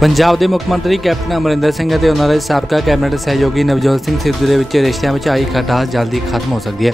ਪੰਜਾਬ ਦੇ ਮੁੱਖ ਮੰਤਰੀ ਕੈਪਟਨ ਅਮਰਿੰਦਰ ਸਿੰਘ ਅਤੇ ਉਹਨਾਂ ਦੇ ਸਾਬਕਾ ਕੈਬਨਿਟ ਸਹਿਯੋਗੀ ਨਵਜੋਤ ਸਿੰਘ ਸਿੱਧੂ ਦੇ ਵਿੱਚ ਰਿਸ਼ਤਿਆਂ ਵਿੱਚ ਆਈ ਖਟਾਸ ਜਲਦੀ ਖਤਮ ਹੋ ਸਕਦੀ ਹੈ।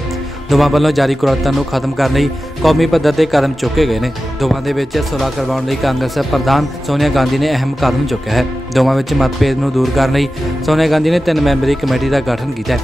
ਦੋਵਾਂ ਵੱਲੋਂ ਜਾਰੀ ਕੁਰਤਾਂ ਨੂੰ ਖਤਮ ਕਰਨ ਲਈ ਕੌਮੀ ਪੱਧਰ ਤੇ ਕਦਮ ਚੁੱਕੇ ਗਏ ਨੇ। ਦੋਵਾਂ ਦੇ ਵਿੱਚ ਸੁਲ੍ਹਾ ਕਰਵਾਉਣ ਲਈ ਕਾਂਗਰਸ ਪ੍ਰਧਾਨ ਸੋਨੀਆ ਗਾਂਧੀ ਨੇ ਅਹਿਮ ਕਦਮ ਚੁੱਕਿਆ ਹੈ। ਦੋਵਾਂ ਵਿੱਚ ਮਤਭੇਦ ਨੂੰ ਦੂਰ ਕਰਨ ਲਈ ਸੋਨੀਆ ਗਾਂਧੀ ਨੇ ਤਿੰਨ ਮੈਂਬਰੀ ਕਮੇਟੀ ਦਾ ਗਠਨ ਕੀਤਾ ਹੈ।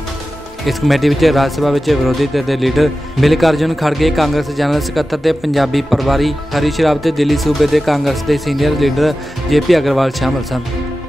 ਇਸ ਕਮੇਟੀ ਵਿੱਚ ਰਾਜ ਸਭਾ ਵਿੱਚ ਵਿਰੋਧੀ ਧਿਰ ਦੇ ਲੀਡਰ ਮਲਿਕਾਰਜੁਨ ਖੜਗੇ, ਕਾਂਗਰਸ ਜਨਰਲ ਸਕੱਤਰ ਤੇ ਪੰਜਾਬੀ ਪ੍ਰਵਾਰੀ ਹਰੀਸ਼ ਰਾਵਤ ਤੇ ਦਿੱਲੀ ਸੂਬੇ ਦੇ ਕਾਂਗਰਸ ਦੇ ਸੀਨੀਅਰ ਲੀਡਰ ਜੇਪੀ ਅਗਰਵਾਲ ਸ਼ਾਮਲ ਸਨ।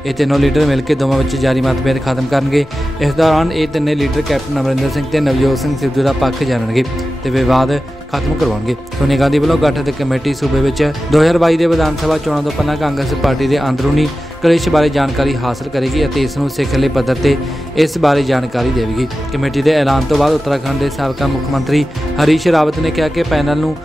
ਇਹ ਤਿੰਨੋਂ ਲੀਡਰ ਮਿਲ ਕੇ ਦੋਵਾਂ ਵਿੱਚ ਜਾਰੀ ਮਤਭੇਦ ਖਤਮ ਕਰਨਗੇ। ਇਸ ਦੌਰਾਨ ਇਹ ਤਿੰਨੇ ਲੀਡਰ ਕੈਪਟਨ ਅਮਰਿੰਦਰ ਸਿੰਘ ਤੇ ਨਵਜੋਤ ਸਿੰਘ ਸਿੱਧੂ ਦਾ ਪੱਖ ਜਾਣਨਗੇ ਤੇ ਵਿਵਾਦ ਖਤਮ ਕਰਵਾਉਣਗੇ। ਸੋਨੀਆ ਗਾਂਧੀ ਵੱਲੋਂ ਗਠਿਤ ਕਮੇਟੀ ਸੂਬੇ ਵਿੱਚ 2022 ਦੇ ਵਿਧਾਨ ਸਭਾ ਚੋਣਾਂ ਤੋਂ ਪਹਿਲਾਂ ਕਾਂਗਰਸ ਪਾਰਟੀ ਦੇ ਅੰਦਰੂਨੀ ਕਲਿਸ਼ ਬਾਰੇ ਜਾਣਕਾਰੀ ਹਾਸਲ ਕਰੇਗੀ ਅਤੇ ਇਸ ਨੂੰ ਸਿਖਰਲੇ ਪੱਧਰ ਤੇ ਇਸ ਬਾਰੇ ਜਾਣਕਾਰੀ ਦੇਵੇਗੀ। ਕਮੇਟੀ ਦੇ ਐਲਾਨ ਤੋਂ ਬਾਅਦ ਉੱਤਰਾਖੰਡ ਦੇ ਸਾਬਕਾ ਮੁੱਖ ਮੰਤਰੀ ਹਰੀਸ਼ ਰਾਵਤ ਨੇ ਕਿਹਾ ਕਿ ਪੈਨਲ ਨੂੰ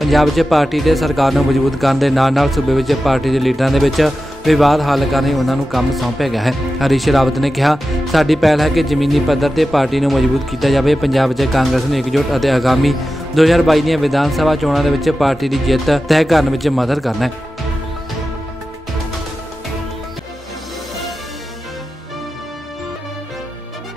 ਪੰਜਾਬ 'ਚ ਪਾਰਟੀ ਦੇ ਸਰਕਾਰ ਨੂੰ ਮਜ਼ਬੂਤ ਕਰਨ ਦੇ ਨਾਲ-ਨਾਲ ਸੂਬੇ ਵਿੱਚ ਪਾਰਟੀ ਦੇ ਲੀਡਰਾਂ ਦੇ ਵਿੱਚ ਵਿਵਾਦ ਹੱਲ ਕਰਨ ਲਈ ਉਹਨਾਂ ਨੂੰ ਕੰਮ ਸੌਂਪਿਆ ਗਿਆ ਹੈ। ਹਰੀਸ਼ ਰਾਵਤ ਨੇ ਕਿਹਾ, ਸਾਡੀ ਪਹਿਲ ਹੈ ਕਿ ਜ਼ਮੀਨੀ ਪੱਧਰ ਤੇ ਪਾਰਟੀ ਨੂੰ ਮਜ਼ਬੂਤ ਕੀਤਾ ਜਾਵੇ। ਪੰਜਾਬ 'ਚ ਕਾਂਗਰਸ ਨੂੰ ਇਕਜੁੱਟ ਅਤੇ ਆਗਾਮੀ 2022 ਦੀਆਂ ਵਿਧਾਨ ਸਭਾ ਚੋਣਾਂ ਦੇ ਵਿੱਚ ਪਾਰਟੀ ਦੀ ਜਿੱਤ ਤੈਅ ਕਰਨ ਵਿੱਚ ਮਦਦ ਕਰਨਾ ਹੈ।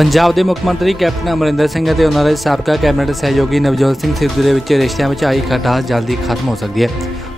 ਪੰਜਾਬ ਦੇ ਮੁੱਖ ਮੰਤਰੀ ਕੈਪਟਨ ਅਮਰਿੰਦਰ ਸਿੰਘ ਅਤੇ ਉਹਨਾਂ ਦੇ ਸਾਬਕਾ ਕੈਬਨਿਟ ਸਹਿਯੋਗੀ ਨਵਜੋਤ ਸਿੰਘ ਸਿੱਧੂ ਦੇ ਵਿੱਚ ਰਿਸ਼ਤਿਆਂ ਵਿੱਚ ਆਈ ਖਟਾਸ ਜਲਦੀ ਖਤਮ ਹੋ ਸਕਦੀ ਹੈ।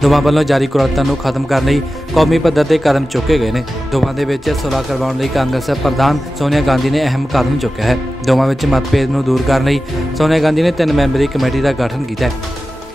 ਦੋਵਾਂ ਵੱਲੋਂ ਜਾਰੀ ਕੁਰਤਾਂ ਨੂੰ ਖਤਮ ਕਰਨ ਲਈ ਕੌਮੀ ਪੱਧਰ ਤੇ ਕਦਮ ਚੁੱਕੇ ਗਏ ਨੇ। ਦੋਵਾਂ ਦੇ ਵਿੱਚ ਸੁਲ੍ਹਾ ਕਰਵਾਉਣ ਲਈ ਕਾਂਗਰਸ ਪ੍ਰਧਾਨ ਸੋਨੀਆ ਗਾਂਧੀ ਨੇ ਅਹਿਮ ਕਦਮ ਚੁੱਕਿਆ ਹੈ। ਦੋਵਾਂ ਵਿੱਚ ਮਤਭੇਦ ਨੂੰ ਦੂਰ ਕਰਨ ਲਈ ਸੋਨੀਆ ਗਾਂਧੀ ਨੇ ਤਿੰਨ ਮੈਂਬਰੀ ਕਮੇਟੀ ਦਾ ਗਠਨ ਕੀਤਾ ਹੈ।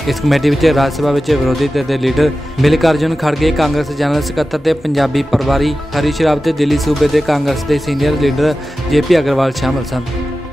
ਇਸ ਕਮੇਟੀ ਵਿੱਚ ਰਾਜ ਸਭਾ ਵਿੱਚ ਵਿਰੋਧੀ ਧਿਰ ਦੇ ਲੀਡਰ ਮਲਿਕਾਰਜੁਨ ਖੜਗੇ, ਕਾਂਗਰਸ ਜਨਰਲ ਸਕੱਤਰ ਤੇ ਪੰਜਾਬੀ ਪ੍ਰਵਾਰੀ ਹਰੀਸ਼ ਰਾਵਤ ਤੇ ਦਿੱਲੀ ਸੂਬੇ ਦੇ ਕਾਂਗਰਸ ਦੇ ਸੀਨੀਅਰ ਲੀਡਰ ਜੇਪੀ ਅਗਰਵਾਲ ਸ਼ਾਮਲ ਸਨ।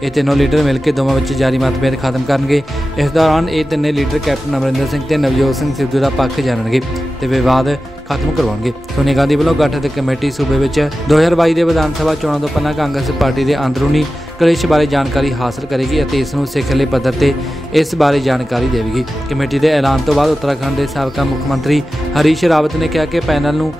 ਇਹ ਤਿੰਨੋਂ ਲੀਡਰ ਮਿਲ ਕੇ ਦੋਵਾਂ ਵਿੱਚ ਜਾਰੀ ਮਤਭੇਦ ਖਤਮ ਕਰਨਗੇ। ਇਸ ਦੌਰਾਨ ਇਹ ਤਿੰਨੇ ਲੀਡਰ ਕੈਪਟਨ ਅਮਰਿੰਦਰ ਸਿੰਘ ਤੇ ਨਵਜੋਤ ਸਿੰਘ ਸਿੱਧੂ ਦਾ ਪੱਖ ਜਾਣਨਗੇ ਤੇ ਵਿਵਾਦ ਖਤਮ ਕਰਵਾਉਣਗੇ। ਸੋਨੀਆ ਗਾਂਧੀ ਵੱਲੋਂ ਗਠਿਤ ਕਮੇਟੀ ਸੂਬੇ ਵਿੱਚ 2022 ਦੇ ਵਿਧਾਨ ਸਭਾ ਚੋਣਾਂ ਤੋਂ ਪਹਿਲਾਂ ਕਾਂਗਰਸ ਪਾਰਟੀ ਦੇ ਅੰਦਰੂਨੀ ਕਲੇਸ਼ ਬਾਰੇ ਜਾਣਕਾਰੀ ਹਾਸਲ ਕਰੇਗੀ ਅਤੇ ਇਸ ਨੂੰ ਸਿਖਰਲੇ ਪੱਧਰ ਤੇ ਇਸ ਬਾਰੇ ਜਾਣਕਾਰੀ ਦੇਵੇਗੀ। ਕਮੇਟੀ ਦੇ ਐਲਾਨ ਤੋਂ ਬਾਅਦ ਉੱਤਰਾਖੰਡ ਦੇ ਸਾਬਕਾ ਮੁੱਖ ਮੰਤਰੀ ਹਰੀਸ਼ ਰਾਵਤ ਨੇ ਕਿਹਾ ਕਿ ਪੈਨਲ ਨੂੰ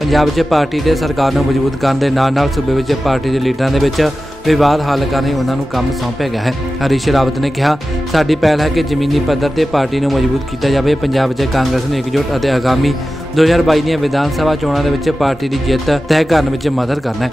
ਪੰਜਾਬ 'ਚ ਪਾਰਟੀ ਦੇ ਸਰਕਾਰ ਨੂੰ ਮਜ਼ਬੂਤ ਕਰਨ ਦੇ ਨਾਲ-ਨਾਲ ਸੂਬੇ ਵਿੱਚ ਪਾਰਟੀ ਦੇ ਲੀਡਰਾਂ ਦੇ ਵਿੱਚ ਵਿਵਾਦ ਹੱਲ ਕਰਨ ਲਈ ਉਹਨਾਂ ਨੂੰ ਕੰਮ ਸੌਂਪਿਆ ਗਿਆ ਹੈ। ਹਰੀਸ਼ ਰਾਵਤ ਨੇ ਕਿਹਾ, ਸਾਡੀ ਪਹਿਲ ਹੈ ਕਿ ਜ਼ਮੀਨੀ ਪੱਧਰ ਤੇ ਪਾਰਟੀ ਨੂੰ ਮਜ਼ਬੂਤ ਕੀਤਾ ਜਾਵੇ। ਪੰਜਾਬ 'ਚ ਕਾਂਗਰਸ ਨੂੰ ਇਕਜੁੱਟ ਅਤੇ ਆਗਾਮੀ 2022 ਦੀਆਂ ਵਿਧਾਨ ਸਭਾ ਚੋਣਾਂ ਦੇ ਵਿੱਚ ਪਾਰਟੀ ਦੀ ਜਿੱਤ ਤੈਅ ਕਰਨ ਵਿੱਚ ਮਦਦ ਕਰਨਾ ਹੈ।